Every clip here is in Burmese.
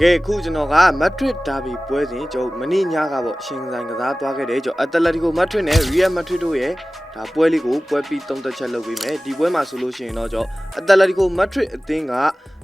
ကဲအခုကျွန်တော်ကမက်ဒရစ်ဒါဘီပွဲစဉ်ကျွန်တော်မနေ့ညကပေါ့ရှင်ဆိုင်ကစားသွားခဲ့တယ်ကျွန်တော်အက်တလက်တီကိုမက်ဒရစ်နဲ့ရီယယ်မက်ဒရစ်တို့ရဲ့ဒါပွဲလေးကိုပွဲပြီးသုံးသက်ချက်လုပ်ပေးမယ်ဒီပွဲမှာဆိုလို့ရှိရင်တော့ကျွန်တော်အက်တလက်တီကိုမက်ဒရစ်အသင်းက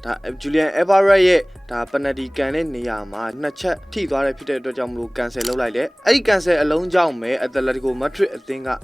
ဒါဂျူလီယန်အက်ဗာရက်ရဲ့ဒါပနတီကန်တဲ့နေရာမှာနှစ်ချက်ထိသွားတယ်ဖြစ်တဲ့အတွက်ကြောင့်မလို့ကန်ဆယ်လုပ်လိုက်တယ်အဲ့ဒီကန်ဆယ်အလုံးကြောင့်ပဲအက်တလက်တီကိုမက်ဒရစ်အသင်းကဒါ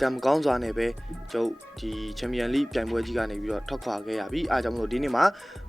ကံမကောင်းစွာနဲ့ပဲကျွန်တော်ဒီချန်ပီယံလိပြိုင်ပွဲကြီးကနေပြီးတော့ထွက်ခွာခဲ့ရပြီအားကြောင့်မလို့ဒီနေ့မှာ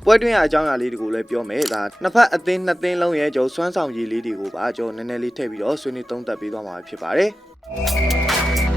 ပွဲတွင်းအကြောင်းအရာလေးတွေကိုလည်းပြောမယ်ဒါနှစ်ဖက်အသင်းနှစ်သင်းလုံးရဲ့ကျွန်တော်စွမ်းဆောင်ရည်လေးတွေကိုပါကျွန်တော်နည်းနည်းလေးထည့်ပြီးတော့ဆွေးနွေးသုံးသပ်ပေးသွားမှာဖြစ်ပါတယ်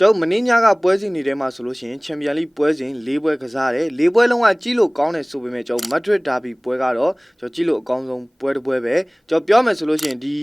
ကျောင်းမင်းညကပွဲစဉ်တွေထဲမှာဆိုလို့ရှိရင်ချန်ပီယံလိပွဲစဉ်၄ပွဲကစားတယ်၄ပွဲလုံးကကြီးလို့ကောင်းတယ်ဆိုပေမဲ့ကျောင်းမက်ဒရစ်ဒါဘီပွဲကတော့ကျောင်းကြီးလို့အကောင်းဆုံးပွဲတစ်ပွဲပဲကျောင်းပြောမယ်ဆိုလို့ရှိရင်ဒီ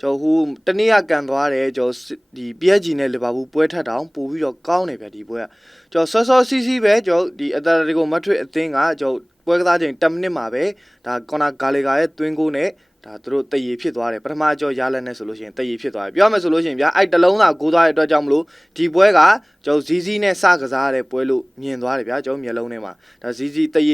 ကျောင်းဟိုတနေ့ကကန်သွားတယ်ကျောင်းဒီ PSG နဲ့လီဗာပူးပွဲထက်တောင်ပိုပြီးတော့ကောင်းတယ်ဗျဒီပွဲကကျွန်တော်ဆော့ဆော့စီစီပဲကျွန်တော်ဒီအက်တလက်တီကိုမက်ဒရစ်အသင်းကကျွန်တော်ပွဲကစားချိန်10မိနစ်မှာပဲဒါကွန်နာဂါလီဂါရဲ့သွင်းကိုနဲ့ ဒါသူတို့တည်ရဖြစ်သွားတယ်ပထမကြောရလက်နဲ့ဆိုလို့ရှိရင်တည်ရဖြစ်သွားတယ်ပြောမယ်ဆိုလို့ရှိရင်ဗျာအဲ့တလုံးသာကိုးသွားတဲ့အတွက်ကြောင့်မလို့ဒီပွဲကကျွန်တော်ဇီဇီနဲ့စကစားရတဲ့ပွဲလို့မြင်သွားတယ်ဗျာကျွန်တော်မျက်လုံးထဲမှာဒါဇီဇီတည်ရ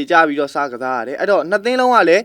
ကြပြီးတော့စကစားရတယ်အဲ့တော့နှစ်သင်းလုံးကလည်း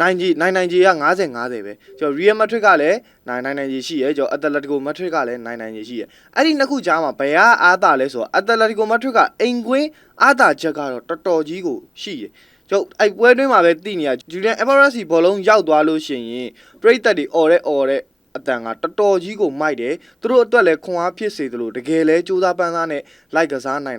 နိုင်ကြီးနိုင်နိုင်ကြီးက90 50ပဲကျွန်တော် Real Madrid ကလည်းနိုင်နိုင်နိုင်ကြီးရှိရဲကျွန်တော် Atletico Madrid ကလည်းနိုင်နိုင်ကြီးရှိရဲအဲ့ဒီနှစ်ခုကြားမှာဘယ်ကအားသာလဲဆိုတော့ Atletico Madrid ကအိမ်ကွင်းအားသာချက်ကတော့တော်တော်ကြီးကိုရှိရဲ ကျုပ်အဲ့ပွဲတွင်းမှာပဲတည်နေရဂျူလီယန်အဗရက်စီဘောလုံးရောက်သွားလို့ရှိရင်ပရိသတ်တွေអော်တဲ့អော်တဲ့အတန်ကတော်တော်ကြီးကိုမိုက်တယ်သူတို့အတွက်လည်းခွန်အားဖြစ်စေသလိုတကယ်လဲစူးစမ်းပန်းစားနဲ့လိုက်ကစားနိုင်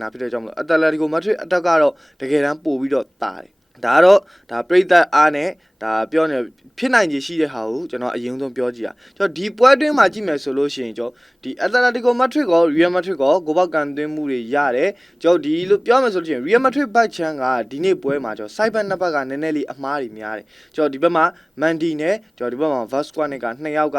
တာဖြစ်တဲ့ကြောင့်မလို့အတလက်တီကိုမက်ဒရစ်အတက်ကတော့တကယ်တမ်းပို့ပြီးတော့တာတယ် ဒါကတော့ဒါပရိသတ်အားနဲ့ဒါပြောနေဖြစ်နိုင်ခြေရှိတဲ့ဟာကိုကျွန်တော်အရင်ဆုံးပြောကြည့်ရကျွန်တော်ဒီပွဲတွင်းမှာကြည့်မယ်ဆိုလို့ရှိရင်ကျွန်တော်ဒီအက်တလက်တီကိုမက်ဒရစ်ကောရီယယ်မက်ဒရစ်ကောဂိုးပေါက်ကန်သွင်းမှုတွေရတယ်ကျွန်တော်ဒီလိုပြောမယ်ဆိုလို့ရှိရင်ရီယယ်မက်ဒရစ်ဘက်ချန်ကဒီနေ့ပွဲမှာကျွန်တော်စိုက်ဘက်နှစ်ဘက်ကနည်းနည်းလေးအမှားတွေများတယ်ကျွန်တော်ဒီဘက်မှာမန်ဒီနဲ့ကျွန်တော်ဒီဘက်မှာဗတ်စကွာနဲ့ကနှစ်ယောက်က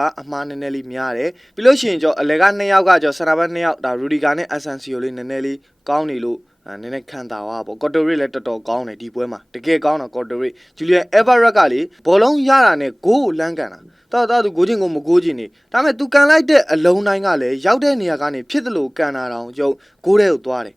အမှားနည်းနည်းလေးများတယ်ပြီးလို့ရှိရင်ကျွန်တော်အလဲကနှစ်ယောက်ကကျွန်တော်ဆရာဘက်နှစ်ယောက်ဒါရူဒီကာနဲ့အက်ဆန်စီယိုလေးနည်းနည်းလေးကောင်းနေလို့အဲ နည်းနည်းခံတာပါပေါ့ကော်တိုရစ်လည်းတော်တော်ကောင်းတယ်ဒီပွဲမှာတကယ်ကောင်းတာကော်တိုရစ်ဂျူလီယန်အဗာရက်ကလေဘောလုံးရတာနဲ့ဂိုးကိုလန်းကန်တာတော်တော်သူဂိုးချင်းကိုမဂိုးချင်းနေဒါပေမဲ့သူကန်လိုက်တဲ့အလုံးတိုင်းကလည်းရောက်တဲ့နေရာကနေဖြစ်သလိုကန်တာတောင်ကျုပ်ဂိုးတဲ့ကိုသွားတယ်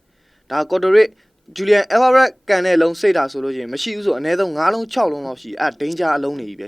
ဒါကော်တိုရစ်ဂျူလီယန်အဗာရက်ကန်တဲ့လုံးစိတ်တာဆိုလို့ချင်းမရှိဘူးဆိုအနည်းဆုံး9လုံး6လုံးလောက်ရှိအဲ့ဒိန်းဂျာအလုံးနေပြီပဲ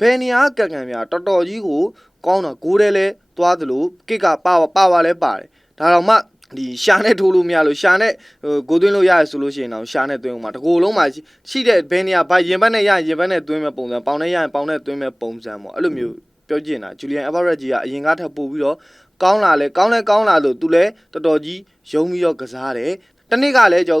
ဘယ်နေရာကန်ကန်များတော်တော်ကြီးကိုကောင်းတာဂိုးတဲ့လဲသွားသလိုကစ်ကပါပါပါလဲပါတယ်ဒါတော့မှ ဒီရှာနဲ့ထိုးလို့မရလို့ရှာနဲ့ဟိုကိုသွင်းလို့ရတယ်ဆိုလို့ရှိရင်တော့ရှာနဲ့သွင်းအောင်မှာတကိုယ်လုံးမှာရှိတဲ့ဘယ်နေရာဘာရင်ဘတ်နဲ့ရရင်ဘတ်နဲ့သွင်းမဲ့ပုံစံပေါင်နဲ့ရရင်ပေါင်နဲ့သွင်းမဲ့ပုံစံပေါ့အဲ့လိုမျိုးပြောကျင်တာဂျူလီယန်အဗရက်ဂျီကအရင်ကထပ်ပို့ပြီးတော့ကောင်းလာလဲကောင်းလဲကောင်းလာလို့သူလဲတော်တော်ကြီးယုံပြီးတော့ကစားတယ် တနေ့ကလည်းကျွန်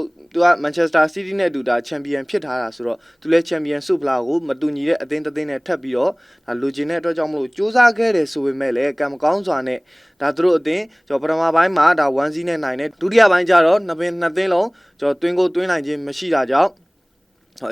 တော်သူကမန်ချက်စတာစီးတီးနဲ့အတူဒါချန်ပီယံဖြစ်ထားတာဆိုတော့သူလည်းချန်ပီယံဆုဖလားကိုမတူညီတဲ့အသင်းတစ်သင်းနဲ့ထပ်ပြီးတော့ဒါလူကျင်တဲ့အတွက်ကြောင့်မလို့စူးစမ်းခဲ့တယ်ဆိုပေမဲ့လည်းကံမကောင်းစွာနဲ့ဒါသူတို့အသင်းကျွန်တော်ပထမပိုင်းမှာဒါ1စီးနဲ့နိုင်တယ်ဒုတိယပိုင်းကျတော့နှစ်ပင်နှစ်သင်းလုံးကျွန်တော်တွင်းကိုတွင်းနိုင်ခြင်းမရှိတာကြောင့်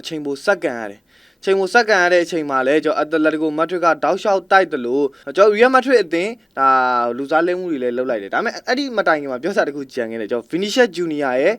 အချိန်ပိုစက္ကန်ရတယ် ချိန်ကိုစက္ကန်ရတဲ့အချိန်မှာလဲကျွန်တော်အက်တလက်တီကိုမက်ဒရစ်ကတောက်လျှောက်တိုက်တယ်လို့ကျွန်တော်ရီယယ်မက်ဒရစ်အသင်းဒါလူစားလိမ့်မှုတွေလည်းလုပ်လိုက်တယ်ဒါပေမဲ့အဲ့ဒီမတိုင်ခင်မှာပြောစားတစ်ခုကြံခဲ့တယ်ကျွန်တော်ဗီနီရှက်ဂျူနီယာရဲ့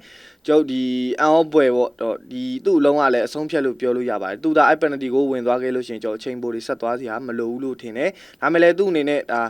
ကျွန်တော်ဒီအန်အောပွဲပေါ့တော့ဒီသူ့အလုံးကလည်းအဆုံးဖြတ်လို့ပြောလို့ရပါတယ်သူဒါအဲ့ပယ်နတီကိုဝင်သွားခဲ့လို့ရှိရင်ကျွန်တော်ချိန်ပိုတွေဆက်သွားစီဟာမလိုဘူးလို့ထင်တယ်ဒါမဲ့လည်းသူ့အနေနဲ့ဒါ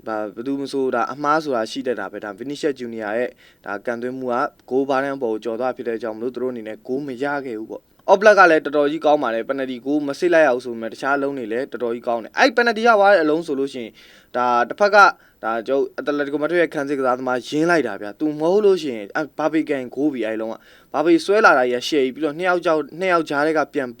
ဘာဘယ်သူမဆိုဒါအမားဆိုတာရှိတတ်တာပဲဒါဗီနီရှက်ဂျူနီယာရဲ့ဒါကန်သွင်းမှုကဂိုးဘားတန်းပေါ်ကိုကျော်သွားဖြစ်တဲ့အကြောင်းမလို့သူတို့အနေနဲ့ဂိုးမရခဲ့ဘူးပေါ့ အော့ဘလက်ကလည်းတော်တော်ကြီးကောင်းပါတယ်ပယ်နတီကိုမစစ်လိုက်ရအောင်ဆိုပေမဲ့တခြားအလုံးတွေလည်းတော်တော်ကြီးကောင်းတယ်အဲ့ပယ်နတီရသွားတဲ့အလုံးဆိုလို့ရှိရင်ဒါတစ်ဖက်ကဒါကျုပ်အတလက်တီကိုမထွက်ရဲ့ခံစစ်ကစားသမားရင်းလိုက်တာဗျာ။ तू မဟုတ်လို့ရှိရင်ဘာဘီကန်ဂိုးပြီးအဲ့လုံးကဘာဘီဆွဲလာတာရရှယ်ပြီးတော့နှစ်ယောက်ကြောက်နှစ်ယောက်ကြားတွေကပြန်ပ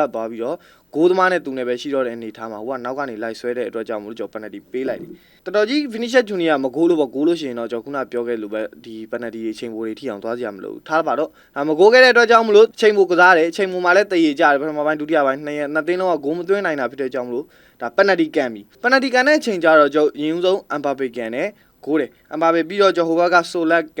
တ်သွားပြီးတော့ဂိုးသမားနဲ့သူနဲ့ပဲရှိတော့တဲ့အနေထားမှာဟိုကနောက်ကနေလိုက်ဆွဲတဲ့အတွက်ကြောင့်မလို့ကျွန်တော်ပယ်နတီပေးလိုက်တယ်။ တော်တော်ကြီး finisher junior မဂိုးလို့ပေါ့ဂိုးလို့ရှိရင်တော့ကျွန်တော်ခုနပြောခဲ့လို့ပဲဒီပယ်နတီချိန်ပိုတွေထိအောင်သွားကြရမလို့ထားပါတော့။ဒါမဂိုးခဲ့တဲ့အတွက်ကြောင့်မလို့ချိန်ပိုကစားတယ်ချိန်ပိုမှာလည်းတရေကြတယ်ပထမပိုင်းဒုတိယပိုင်းနှစ်ရက်နှစ်သိန်းလုံးကဂိုးမသွင်းနိုင်တာဖြစ်တဲ့ကြောင့်မလို့ဒါပယ်နတီကန်ပြီပယ်နတီကန်တဲ့အချိန်ကျတော့ကျွန်တော်အရင်ဆုံးအမ်ဘာပေကန်နဲ့ဂိုးတယ်အမ်ဘာပေပြီးတော့ဂျိုဟိုဘကဆိုလက်က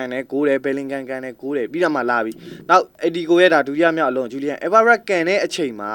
န်နဲ့ဂိုးတယ်ဘယ်လင်ကန်ကန်နဲ့ဂိုးတယ်ပြီးတော့မှလာပြီနောက်အဒီကိုရဲ့ဒါဒုတိယမြောက်အလုံးဂျူလီယန်အဗာရက်ကန်တဲ့အချိန်မှာ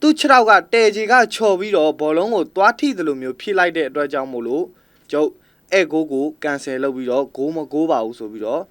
သူ့ခြေထောက်ကတဲကြီးကချော်ပြီးတော့ဘောလုံးကိုသွားထိသလိုမျိုးဖြိလိုက်တဲ့အတွက်ကြောင့်မို့လို့ကျုပ်အဲ့ဂိုးကိုကန်ဆယ်လုပ်ပြီးတော့ဂိုးမဂိုးပါဘူးဆိုပြီးတော့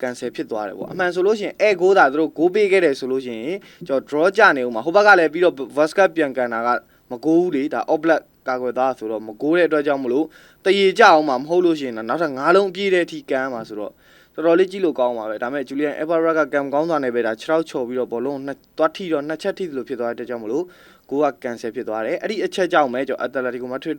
ကန်ဆယ်ဖြစ်သွားတယ်ပေါ့အမှန်ဆိုလို့ရှိရင်အဲ့ဂိုးသာသူတို့ဂိုးပေးခဲ့တယ်ဆိုလို့ရှိရင်ကျွန်တော် draw ကြနေဦးမှာဟိုဘက်ကလည်းပြီးတော့ Vasquez ပြန်ကန်တာကမကိုးဘူးလေဒါ Oblak ကာကွယ်သားဆိုတော့မကိုးတဲ့အတွက်ကြောင့်မလို့တရေကြအောင်မှမဟုတ်လို့ရှိရင်တော့နောက်ထပ်၅လုံးပြည့်တဲ့အထိကန်မှာဆိုတော့ တော်တော်လေးကြည့်လို့ကောင်းပါပဲဒါပေမဲ့ဂျူလီယန်အက်ဗာရက်ကကံကောင်းသွားနေပဲဒါ6ချောက်ချော်ပြီးတော့ဘောလုံးနှစ်သွားထိတော့နှစ်ချက်ထိသလိုဖြစ်သွားတဲ့အတွက်ကြောင့်မလို့ကိုကကန်ဆယ်ဖြစ်သွားတယ်အဲ့ဒီအချက်ကြောင့်ပဲကျွန်တော်အက်တလက်တီကိုမက်ဒရစ်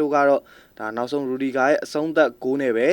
တို့ကတော့ဒါနောက်ဆုံးရူဒီဂါရဲ့အဆုံးသက်ဂိုးနဲ့ပဲ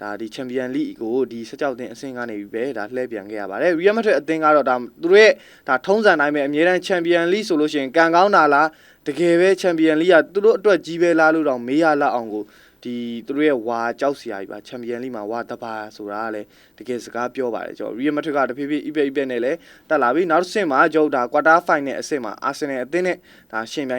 ဒါဒီချန်ပီယံလိကိုဒီဆက်ကြောက်တင်အဆင့်ကနေပြီးပဲဒါလှည့်ပြန်ခဲ့ရပါတယ်ရီယယ်မက်ဒရစ်အသင်းကတော့ဒါသူတို့ရဲ့ဒါထုံးစံတိုင်းပဲအမြဲတမ်းချန်ပီယံလိဆိုလို့ရှိရင်ကံကောင်းတာလားတကယ်ပဲချန်ပီယံလိကသူတို့အတွက်ကြီးပဲလားလို့တော့မေးရလောက်အောင်ကို ဒီသူတို့ရဲ့ဝါကြောက်စရာကြီးပါချန်ပီယံလိမှာဝါတပါဆိုတာကလည်းတကယ်စကားပြောပါတယ်ကျွန်တော်ရီယယ်မက်ဒရစ်ကတဖြည်းဖြည်းအိပဲအိပဲနဲ့လည်းတက်လာပြီနောက်တစ်ဆင့်မှာကျွန်တော်ဒါကွာတာဖိုင်နယ်အဆင့်မှာအာဆင်နယ်အသင်းနဲ့ဒါရှင်ပြို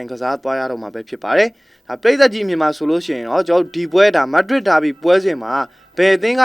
င်ကစားသွားရတော့မှာပဲဖြစ်ပါတယ်ဒါပြည်သက်ကြီးမြန်မာဆိုလို့ရှိရင်တော့ကျွန်တော်ဒီပွဲဒါမက်ဒရစ်ဒါဘီပွဲစဉ်မှာဘယ်အသင်းက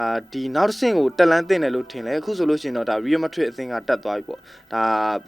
ဒါဒီနောက်တစ်ဆင့်ကိုတက်လန်းတင်တယ်လို့ထင်လဲအခုဆိုလို့ရှိရင်တော့ဒါ Real Madrid အသင်းကတက်သွားပြီပေါ့ဒါ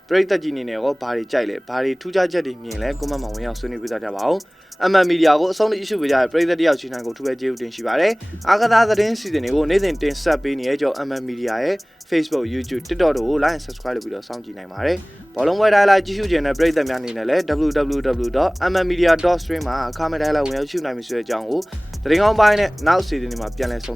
ပရိသတ်ကြီးအနေနဲ့ရောဘာတွေကြိုက်လဲဘာတွေထူးခြားချက်တွေမြင်လဲကွန်မန့်မှာဝင်ရောက်ဆွေးနွေးပြသကြပါဦးအမှန်မီဒီယာကိုအဆုံးထိ issue ပေးကြတဲ့ပရိသတ်တယောက်ချင်းတိုင်းကိုထူပဲကျေးဇူးတင်ရှိပါတယ်အာကစားသတင်းစီစဉ်တွေကိုနေ့စဉ်တင်ဆက်ပေးနေတဲ့ကျွန်တော်အမှန်မီဒီယာရဲ့ Facebook YouTube TikTok တို့ကို like and subscribe လုပ်ပြီးတော့စောင့်ကြည့်နိုင်ပါတယ် ဘောလုံးပွဲတိုင်းလိုက်ကြည့်ရှုခြင်းနဲ့ပရိသတ်များအနေနဲ့လည်း www.mmmedia.stream မှာအခမဲ့တိုင်းလိုက်ဝင်ရောက်ရှုနိုင်ပြီဆိုတဲ့အကြောင်းကိုသတင်းကောင်းပိုင်းနဲ့နောက်စီစဉ်တွေမှာပြန်လည်ဆုံ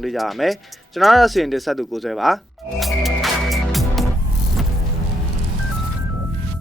တွေ့ကြရမယ်ကျွန်တော်တို့စီစဉ်တင်ဆက်သူကိုယ်ဆွဲပါ